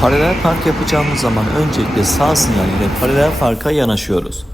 Paralel park yapacağımız zaman öncelikle sağ sinyal ile paralel parka yanaşıyoruz.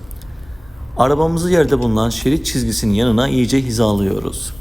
Arabamızı yerde bulunan şerit çizgisinin yanına iyice hizalıyoruz.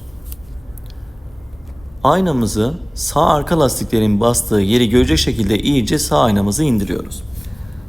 Aynamızı sağ arka lastiklerin bastığı yeri görecek şekilde iyice sağ aynamızı indiriyoruz.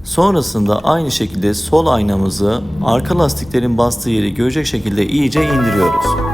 Sonrasında aynı şekilde sol aynamızı arka lastiklerin bastığı yeri görecek şekilde iyice indiriyoruz.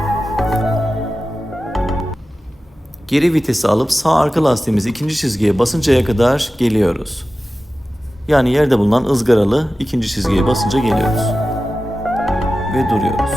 Geri vitesi alıp sağ arka lastiğimizi ikinci çizgiye basıncaya kadar geliyoruz. Yani yerde bulunan ızgaralı ikinci çizgiye basınca geliyoruz. Ve duruyoruz.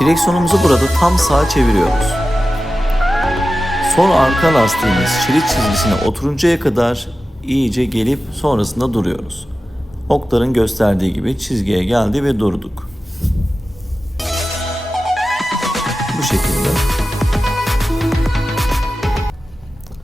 Direksiyonumuzu burada tam sağa çeviriyoruz. Sol arka lastiğimiz şerit çizgisine oturuncaya kadar iyice gelip sonrasında duruyoruz. Okların gösterdiği gibi çizgiye geldi ve durduk. Bu şekilde.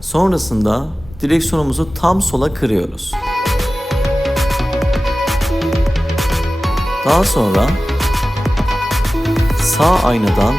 Sonrasında direksiyonumuzu tam sola kırıyoruz. Daha sonra sağ aynadan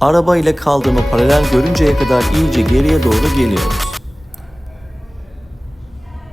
araba ile kaldırma paralel görünceye kadar iyice geriye doğru geliyoruz.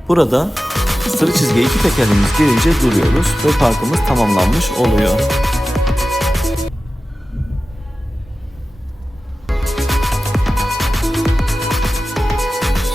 Burada sarı çizgiye iki tekerleğimiz gelince duruyoruz ve parkımız tamamlanmış oluyor.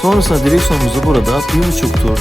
Sonrasında direksiyonumuzu burada bir buçuk tur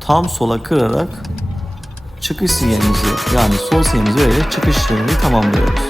tam sola kırarak çıkış sinyalimizi yani sol sinyalimizi vererek çıkış işlemini tamamlıyoruz.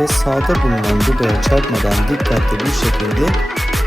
Ve sağda bulunan dubaya çarpmadan dikkatli bir şekilde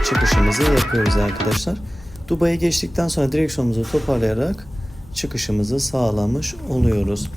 çıkışımızı yapıyoruz arkadaşlar. Dubaya geçtikten sonra direksiyonumuzu toparlayarak çıkışımızı sağlamış oluyoruz.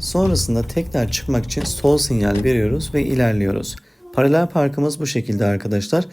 Sonrasında tekrar çıkmak için sol sinyal veriyoruz ve ilerliyoruz. Paralel parkımız bu şekilde arkadaşlar.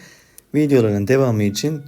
Videoların devamı için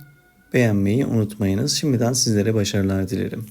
beğenmeyi unutmayınız. Şimdiden sizlere başarılar dilerim.